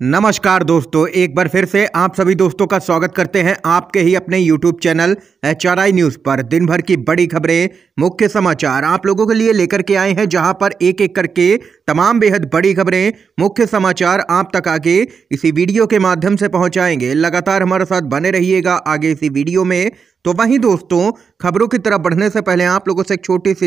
नमस्कार दोस्तों, एक बार फिर से आप सभी दोस्तों का स्वागत करते हैं आपके ही अपने YouTube channel H R I news पर। दिन भर की बड़ी खबरें, मुख्य समाचार आप लोगों के लिए लेकर के आए हैं, जहाँ पर एक एक करके तमाम बेहद बड़ी खबरें, मुख्य समाचार आप तक आगे इसी वीडियो के माध्यम से पहुंचाएँगे। लगातार हमारे साथ बने रहिएगा आगे इसी वीडियो में। तो वहीं दोस्तों, खबरों की तरफ़ बढ़ने से पहले आप लोगों से एक छोटी सी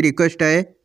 रिक्वेस्ट है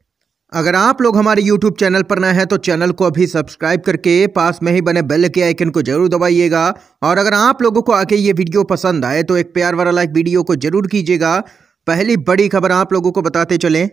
अगर आप लोग हमारे YouTube चैनल पर नए हैं तो चैनल को अभी सब्सक्राइब करके पास में ही बने बेल के आइकन को ज़रूर दबाइएगा। और अगर आप लोगों को आके ये वीडियो पसंद आए तो एक प्यार वाला लाइक वीडियो को ज़रूर कीजिएगा। पहली बड़ी खबर आप लोगों को बताते चलें।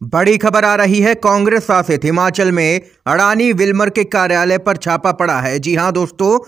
बड़ी खबर आ रही है, कांग्रेस शासित हिमाचल में अडानी विल्मर के कार्यालय पर छापा पड़ा है। जी हाँ दोस्तों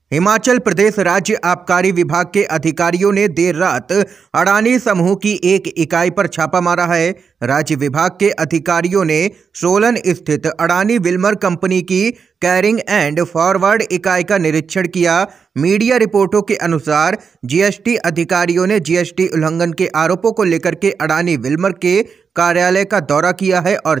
हिमाचल प्रदेश राज्य आबकारी विभाग के अधिकारियों ने देर रात अडानी समूह की एक इकाई पर छापा मारा है। राज्य विभाग के अधिकारियों ने सोलन स्थित अडानी विल्मर कंपनी की कैरिंग एंड फॉरवर्ड इकाई का निरीक्षण किया। मीडिया रिपोर्टों के अनुसार जीएसटी अधिकारियों ने जीएसटी उल्लंघन के आरोपों को लेकर के अडानी विल्मर के कार्यालय का दौरा किया है और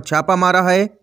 छापा मारा है।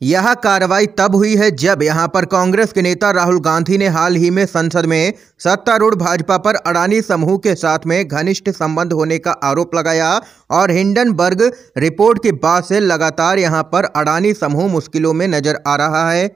यह कार्रवाई तब हुई है जब यहाँ पर कांग्रेस के नेता राहुल गांधी ने हाल ही में संसद में सत्तारूढ़ भाजपा पर अडानी समूह के साथ में घनिष्ठ संबंध होने का आरोप लगाया और हिंडनबर्ग रिपोर्ट के बाद से लगातार यहाँ पर अडानी समूह मुश्किलों में नज़र आ रहा है।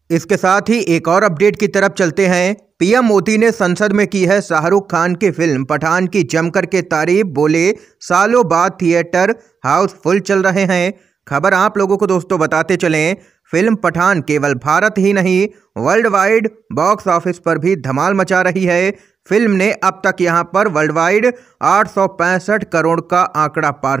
इसके साथ ही एक और अपडेट की तरफ़ चलते हैं। पीएम मोदी ने संसद में की है शाहरुख खान की फ़िल्म पठान की जमकर के तारीफ़, बोले, सालों बाद थिएटर हाउस फुल चल रहे हैं। खबर आप लोगों को दोस्तों बताते चलें, फ़िल्म पठान केवल भारत ही नहीं वर्ल्ड वाइड बॉक्स ऑफ़िस पर भी धमाल मचा रही है। फ़िल्म ने अब तक यहाँ पर वर्ल्ड वाइड आठ सौ पैंसठ करोड़ का आंकड़ा पार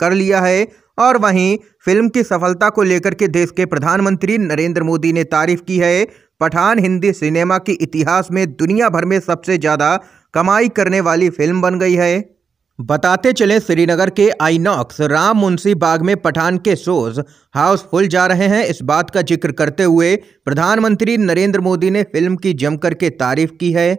कर लिया है और वहीं फ़िल्म की सफलता को लेकर के देश के प्रधानमंत्री नरेंद्र मोदी ने तारीफ़ की है। पठान हिंदी सिनेमा के इतिहास में दुनिया भर में सबसे ज़्यादा कमाई करने वाली फ़िल्म बन गई है। बताते चले श्रीनगर के आईनॉक्स राम मुंशी बाग में पठान के शोज़ हाउसफुल जा रहे हैं। इस बात का ज़िक्र करते हुए प्रधानमंत्री नरेंद्र मोदी ने फ़िल्म की जमकर के तारीफ़ की है।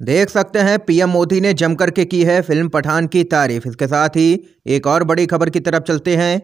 देख सकते हैं, पीएम मोदी ने जमकर के की है फ़िल्म पठान की तारीफ़। इसके साथ ही एक और बड़ी खबर की तरफ़ चलते हैं।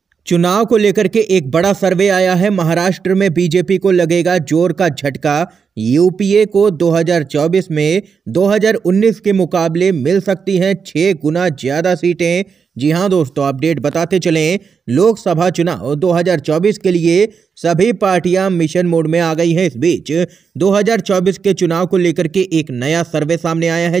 चुनाव को लेकर के एक बड़ा सर्वे आया है। महाराष्ट्र में बीजेपी को लगेगा ज़ोर का झटका यूपीए को 2024 में 2019 के मुकाबले मिल सकती हैं छः गुना ज़्यादा सीटें। जी हाँ दोस्तों, अपडेट बताते चलें। लोकसभा चुनाव 2024 के लिए सभी पार्टियाँ मिशन मोड में आ गई हैं। इस बीच 2024 के चुनाव को लेकर के एक नया सर्वे सामने आया है,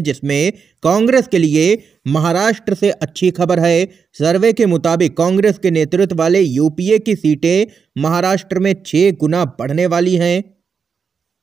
जिसमें कांग्रेस के लिए महाराष्ट्र से अच्छी खबर है। सर्वे के मुताबिक कांग्रेस के नेतृत्व वाले यूपीए की सीटें महाराष्ट्र में छः गुना बढ़ने वाली हैं।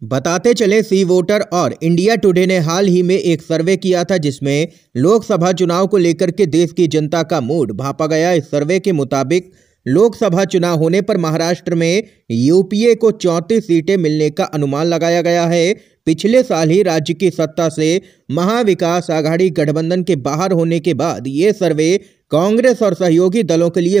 बताते चले सी वोटर और इंडिया टुडे ने हाल ही में एक सर्वे किया था जिसमें लोकसभा चुनाव को लेकर के देश की जनता का मूड भापा गया। इस सर्वे के मुताबिक लोकसभा चुनाव होने पर महाराष्ट्र में यूपीए को चौंतीस सीटें मिलने का अनुमान लगाया गया है। पिछले साल ही राज्य की सत्ता से महाविकास आघाड़ी गठबंधन के बाहर होने के बाद ये सर्वे कांग्रेस और सहयोगी दलों के लिए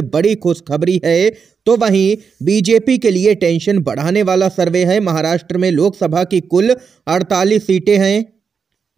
बड़ी खुशखबरी है। तो वहीं बीजेपी के लिए टेंशन बढ़ाने वाला सर्वे है। महाराष्ट्र में लोकसभा की कुल 48 सीटें हैं।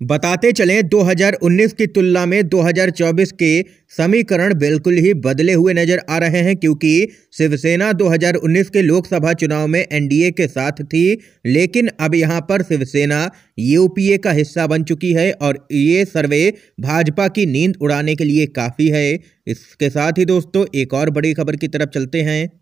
बताते चलें 2019 की तुलना में 2024 के समीकरण बिल्कुल ही बदले हुए नज़र आ रहे हैं, क्योंकि शिवसेना 2019 के लोकसभा चुनाव में एनडीए के साथ थी, लेकिन अब यहाँ पर शिवसेना यूपीए का हिस्सा बन चुकी है और ये सर्वे भाजपा की नींद उड़ाने के लिए काफ़ी है। इसके साथ ही दोस्तों, एक और बड़ी खबर की तरफ़ चलते हैं।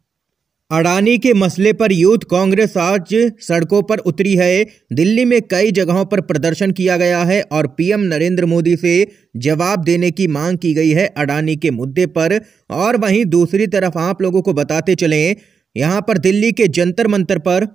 अडानी के मसले पर यूथ कांग्रेस आज सड़कों पर उतरी है। दिल्ली में कई जगहों पर प्रदर्शन किया गया है और पीएम नरेंद्र मोदी से जवाब देने की मांग की गई है अडानी के मुद्दे पर। और वहीं दूसरी तरफ़ आप लोगों को बताते चलें, यहाँ पर दिल्ली के जंतर मंतर पर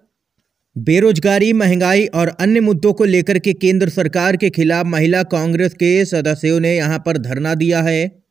बेरोजगारी, महँगाई और अन्य मुद्दों को लेकर के केंद्र सरकार के खिलाफ महिला कांग्रेस के सदस्यों ने यहाँ पर धरना दिया है।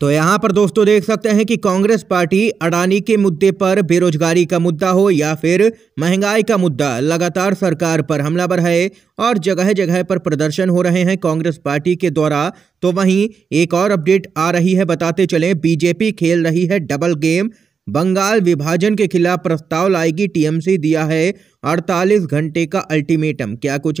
तो यहाँ पर दोस्तों देख सकते हैं कि कांग्रेस पार्टी अडानी के मुद्दे पर बेरोजगारी का मुद्दा हो या फिर महँगाई का मुद्दा, लगातार सरकार पर हमलावर है और जगह जगह पर प्रदर्शन हो रहे हैं कांग्रेस पार्टी के द्वारा। तो वहीं एक और अपडेट आ रही है, बताते चले। बीजेपी खेल रही है डबल गेम। बंगाल विभाजन के खिलाफ प्रस्ताव लाएगी टीएमसी, दिया है 48 घंटे का अल्टीमेटम। क्या कुछ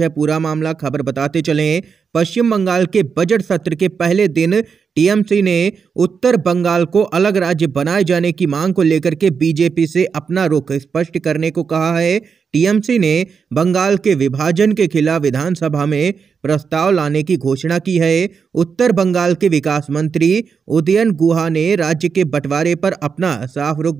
है पूरा मामला, खबर बताते चलें। पश्चिम बंगाल के बजट सत्र के पहले दिन टीएमसी ने उत्तर बंगाल को अलग राज्य बनाए जाने की मांग को लेकर के बीजेपी से अपना रुख स्पष्ट करने को कहा है। टीएमसी ने बंगाल के विभाजन के खिलाफ विधानसभा में प्रस्ताव लाने की घोषणा की है। उत्तर बंगाल के विकास मंत्री उदयन गुहा ने राज्य के बंटवारे पर अपना साफ़ रुख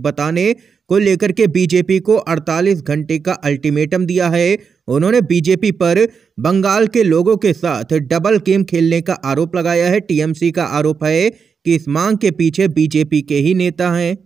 बताने को लेकर के बीजेपी को 48 घंटे का अल्टीमेटम दिया है। उन्होंने बीजेपी पर बंगाल के लोगों के साथ डबल गेम खेलने का आरोप लगाया है। टीएमसी का आरोप है कि इस मांग के पीछे बीजेपी के ही नेता हैं।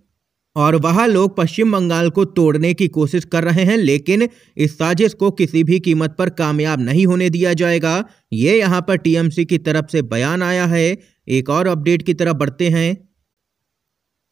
और वह लोग पश्चिम बंगाल को तोड़ने की कोशिश कर रहे हैं, लेकिन इस साजिश को किसी भी कीमत पर कामयाब नहीं होने दिया जाएगा। ये यहाँ पर टीएमसी की तरफ़ से बयान आया है। एक और अपडेट की तरफ़ बढ़ते हैं।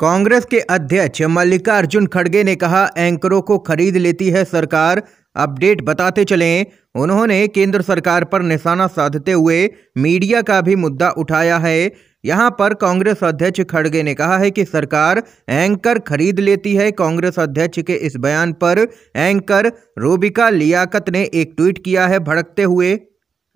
कांग्रेस के अध्यक्ष मल्लिकार्जुन खड़गे ने कहा, एंकरों को खरीद लेती है सरकार। अपडेट बताते चलें। उन्होंने केंद्र सरकार पर निशाना साधते हुए मीडिया का भी मुद्दा उठाया है। यहाँ पर कांग्रेस अध्यक्ष खड़गे ने कहा है कि सरकार एंकर खरीद लेती है। कांग्रेस अध्यक्ष के इस बयान पर एंकर रूबिका लियाकत ने एक ट्वीट किया है भड़कते हुए।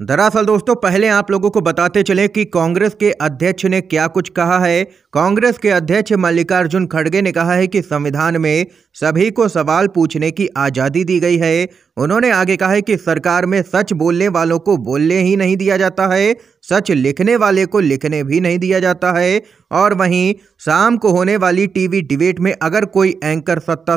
दरअसल दोस्तों, पहले आप लोगों को बताते चले कि कांग्रेस के अध्यक्ष ने क्या कुछ कहा है। कांग्रेस के अध्यक्ष मल्लिकार्जुन खड़गे ने कहा है कि संविधान में सभी को सवाल पूछने की आज़ादी दी गई है। उन्होंने आगे कहा है कि सरकार में सच बोलने वालों को बोलने ही नहीं दिया जाता है, सच लिखने वाले को लिखने भी नहीं दिया जाता है। और वहीं शाम को होने वाली टीवी डिबेट में अगर कोई एंकर सत्ता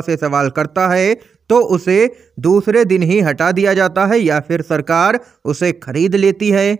से सवाल करता है तो उसे दूसरे दिन ही हटा दिया जाता है या फिर सरकार उसे खरीद लेती है।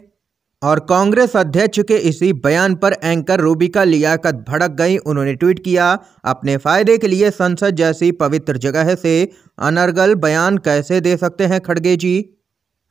और कांग्रेस अध्यक्ष के इसी बयान पर एंकर रूबिका लियाकत भड़क गई। उन्होंने ट्वीट किया, अपने फ़ायदे के लिए संसद जैसी पवित्र जगह से अनर्गल बयान कैसे दे सकते हैं खड़गे जी?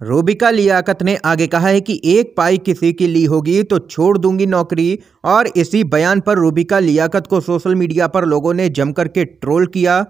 रूबिका लियाकत ने आगे कहा है कि एक पाई किसी की ली होगी तो छोड़ दूँगी नौकरी। और इसी बयान पर रूबिका लियाकत को सोशल मीडिया पर लोगों ने जमकर के ट्रोल किया।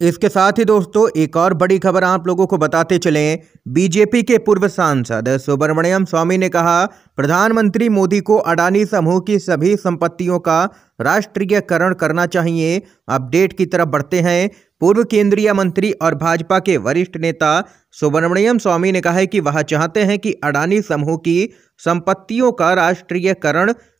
इसके साथ ही दोस्तों, एक और बड़ी खबर आप लोगों को बताते चलें। बीजेपी के पूर्व सांसद सुब्रमण्यम स्वामी ने कहा, प्रधानमंत्री मोदी को अडानी समूह की सभी संपत्तियों का राष्ट्रीयकरण करना चाहिए। अपडेट की तरफ़ बढ़ते हैं। पूर्व केंद्रीय मंत्री और भाजपा के वरिष्ठ नेता सुब्रमण्यम स्वामी ने कहा है कि वह चाहते हैं कि अडानी समूह की संपत्तियों का राष्ट्रीयकरण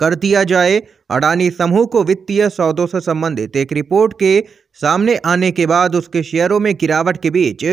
कर दिया जाए। अडानी समूह को वित्तीय सौदों से संबंधित एक रिपोर्ट के सामने आने के बाद उसके शेयरों में गिरावट के बीच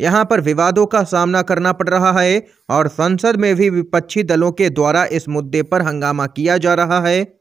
यहाँ पर विवादों का सामना करना पड़ रहा है और संसद में भी विपक्षी दलों के द्वारा इस मुद्दे पर हंगामा किया जा रहा है।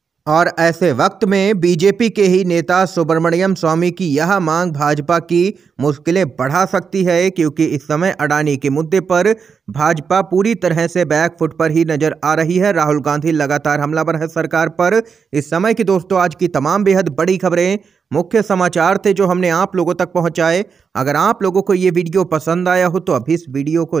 और ऐसे वक्त में बीजेपी के ही नेता सुब्रमण्यम स्वामी की यह मांग भाजपा की मुश्किलें बढ़ा सकती है, क्योंकि इस समय अडानी के मुद्दे पर भाजपा पूरी तरह से बैक फुट पर ही नज़र आ रही है। राहुल गांधी लगातार हमलावर है सरकार पर। इस समय की दोस्तों, आज की तमाम बेहद बड़ी खबरें मुख्य समाचार थे जो हमने आप लोगों तक पहुँचाए। अगर आप लोगों को ये वीडियो पसंद आया हो तो अभी इस वीडियो को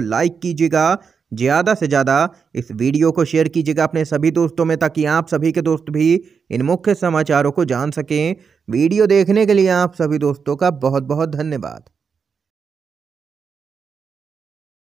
लाइक कीजिएगा। ज़्यादा से ज़्यादा इस वीडियो को शेयर कीजिएगा अपने सभी दोस्तों में, ताकि आप सभी के दोस्त भी इन मुख्य समाचारों को जान सकें। वीडियो देखने के लिए आप सभी दोस्तों का बहुत बहुत धन्यवाद।